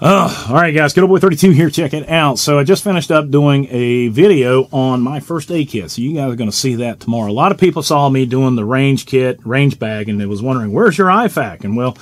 Oh, all right, guys. Good old boy 32 here. Check it out. So I just finished up doing a video on my first aid kit. So you guys are going to see that tomorrow. A lot of people saw me doing the range kit, range bag, and they was wondering, where's your IFAK? And well,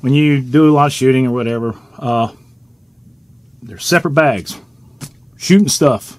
when you do a lot of shooting or whatever, uh, they're separate bags. Shooting stuff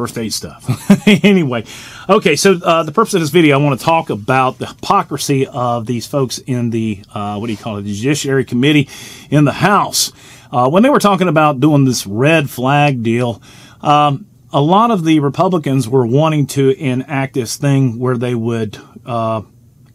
first aid stuff. anyway, okay, so uh, the purpose of this video, I want to talk about the hypocrisy of these folks in the, uh, what do you call it, the Judiciary Committee in the House. Uh, when they were talking about doing this red flag deal, um, a lot of the Republicans were wanting to enact this thing where they would uh,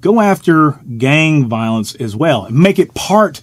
go after gang violence as well, and make it part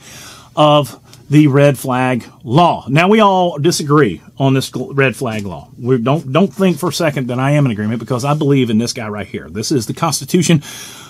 of the red flag law. Now we all disagree on this red flag law. We don't don't think for a second that I am in agreement because I believe in this guy right here. This is the Constitution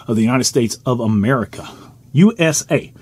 of the United States of America, USA,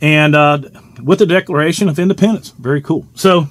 and uh, with the Declaration of Independence. Very cool. So,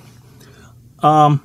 um,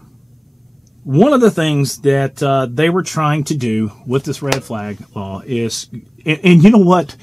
one of the things that uh, they were trying to do with this red flag law is, and, and you know what?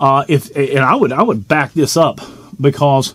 Uh, if and I would I would back this up because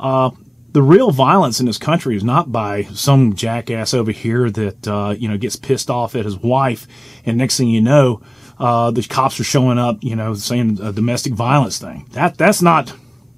uh, the real violence in this country is not by some jackass over here that uh, you know gets pissed off at his wife, and next thing you know, uh, the cops are showing up, you know, saying a domestic violence thing. That that's not.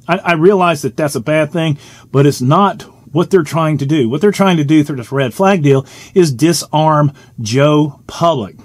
I, I realize that that's a bad thing, but it's not what they're trying to do. What they're trying to do through this red flag deal is disarm Joe Public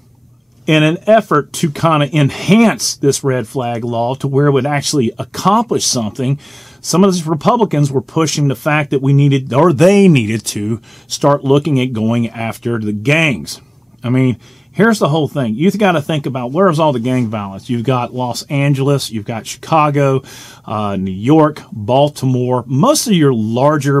in an effort to kind of enhance this red flag law to where it would actually accomplish something some of these Republicans were pushing the fact that we needed, or they needed to, start looking at going after the gangs. I mean, here's the whole thing. You've got to think about where's all the gang violence. You've got Los Angeles, you've got Chicago, uh, New York, Baltimore, most of your larger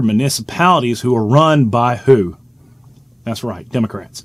municipalities who are run by who? That's right, Democrats.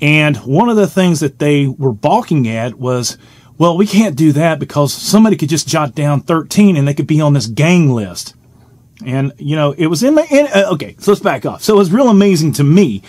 And one of the things that they were balking at was well, we can't do that because somebody could just jot down 13 and they could be on this gang list. And, you know, it was in my, in, uh, okay, so let's back off. So it was real amazing to me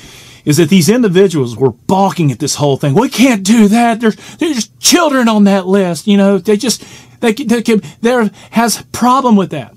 is that these individuals were balking at this whole thing. We can't do that. There's, there's children on that list. You know, they just, they, they can, there has problem with that.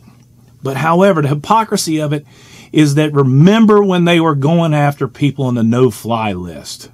But however, the hypocrisy of it is that remember when they were going after people on the no fly list.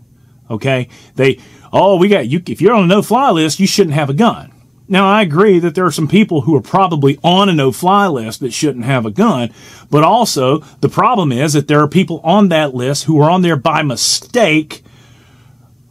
Okay. They, oh, we got you. If you're on a no fly list, you shouldn't have a gun. Now, I agree that there are some people who are probably on a no fly list that shouldn't have a gun, but also the problem is that there are people on that list who are on there by mistake,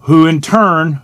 who in turn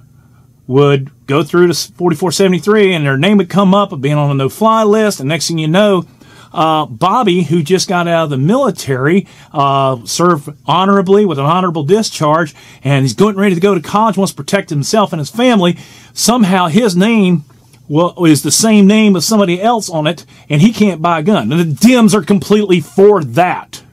would go through to 4473 and their name would come up of being on a no fly list. And next thing you know, uh, Bobby, who just got out of the military, uh, served honorably with an honorable discharge, and he's going ready to go to college, wants to protect himself and his family. Somehow his name well, is the same name as somebody else on it, and he can't buy a gun. And the Dems are completely for that.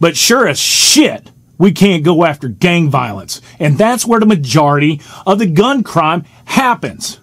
But sure as shit, we can't go after gang violence. And that's where the majority of the gun crime happens.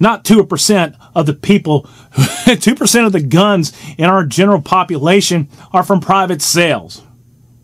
Not 2% of the people, 2% of the guns in our general population are from private sales.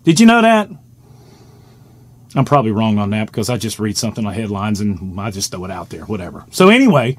Did you know that? I'm probably wrong on that because I just read something on headlines and I just throw it out there, whatever. So, anyway,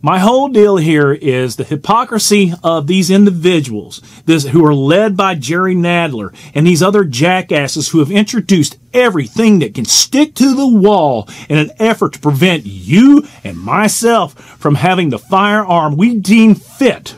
my whole deal here is the hypocrisy of these individuals this, who are led by Jerry Nadler and these other jackasses who have introduced everything that can stick to the wall in an effort to prevent you and myself from having the firearm we deem fit.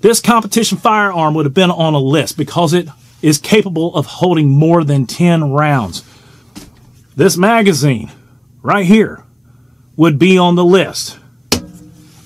This competition firearm would have been on a list because it is capable of holding more than 10 rounds. This magazine right here would be on the list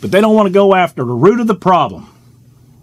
but they don't want to go after the root of the problem.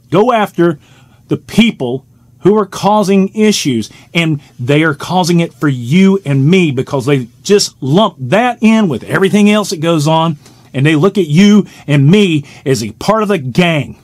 Go after the people who are causing issues, and they are causing it for you and me because they just lump that in with everything else that goes on, and they look at you and me as a part of the gang.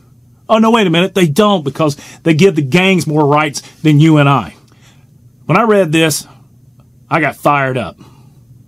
Oh, no, wait a minute. They don't because they give the gangs more rights than you and I. When I read this, I got fired up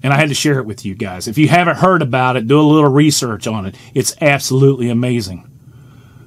and I had to share it with you guys. If you haven't heard about it, do a little research on it. It's absolutely amazing.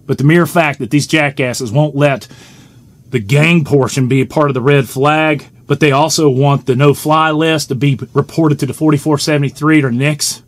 But the mere fact that these jackasses won't let the gang portion be a part of the red flag, but they also want the no fly list to be reported to the 4473 or NICS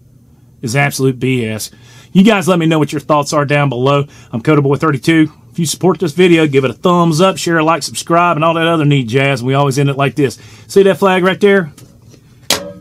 is absolute BS. You guys let me know what your thoughts are down below. I'm Kotaboy32. If you support this video, give it a thumbs up, share, like, subscribe, and all that other neat jazz. We always end it like this. See that flag right there?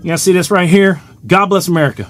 You guys see this right here? God bless America.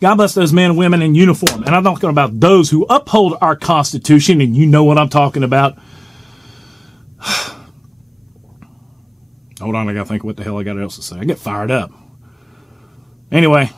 God bless those men and women in uniform. And I'm talking about those who uphold our Constitution, and you know what I'm talking about. Hold on, I gotta think what the hell I got else to say. I get fired up. Anyway,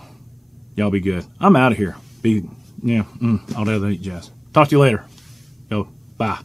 y'all be good. I'm out of here. Be yeah, mm, that other jazz. Talk to you later. Go. Bye.